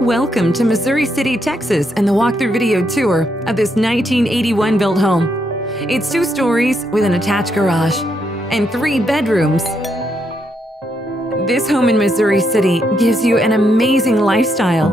Welcome to Missouri City, Texas, and the walkthrough video tour of this 1981 built home. It's two stories with an attached garage and three bedrooms. This home in Missouri City gives you an amazing lifestyle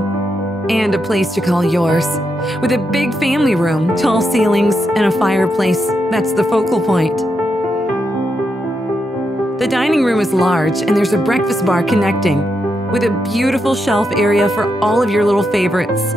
and a place to call yours. With a big family room, tall ceilings, and a fireplace that's the focal point. The dining room is large and there's a breakfast bar connecting with a beautiful shelf area for all of your little favorites.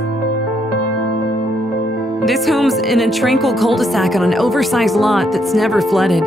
This home's in a tranquil cul-de-sac on an oversized lot that's never flooded.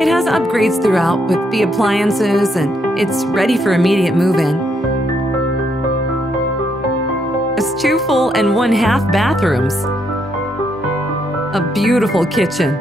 It has upgrades throughout with the appliances and it's ready for immediate move-in. It's two full and one half bathrooms. A beautiful kitchen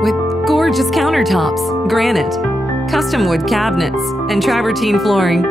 with gorgeous countertops, granite, custom wood cabinets, and travertine flooring.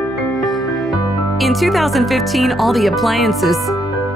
In 2015, all the appliances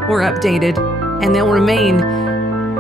were updated, and they'll remain,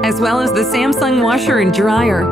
as well as the Samsung washer and dryer.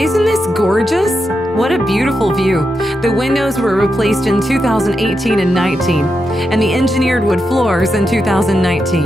Isn't this gorgeous? What a beautiful view. The windows were replaced in 2018 and 19, and the engineered wood floors in 2019.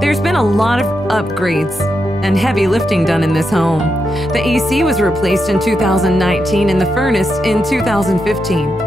There's been a lot of upgrades and heavy lifting done in this home. The AC was replaced in 2019 and the furnace in 2015.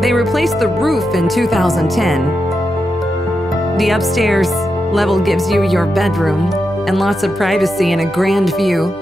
They replaced the roof in 2010. The upstairs level gives you your bedroom and lots of privacy and a grand view.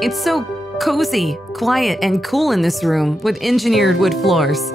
It's so cozy, quiet, and cool in this room with engineered wood floors.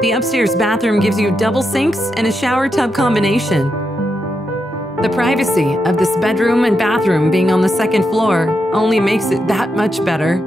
The upstairs bathroom gives you double sinks and a shower tub combination. The privacy of this bedroom and bathroom being on the second floor only makes it that much better.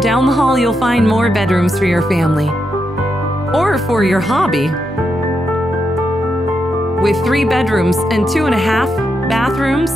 Down the hall, you'll find more bedrooms for your family or for your hobby. With three bedrooms and two and a half bathrooms,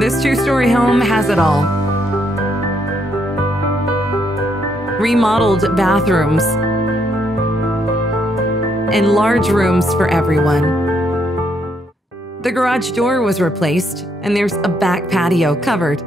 this two story home has it all. Remodeled bathrooms and large rooms for everyone. The garage door was replaced, and there's a back patio covered.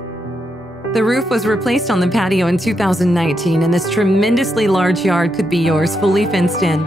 The roof was replaced on the patio in 2019, and this tremendously large yard could be yours fully fenced in.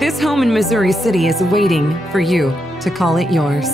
This home in Missouri City is waiting for you to call it yours.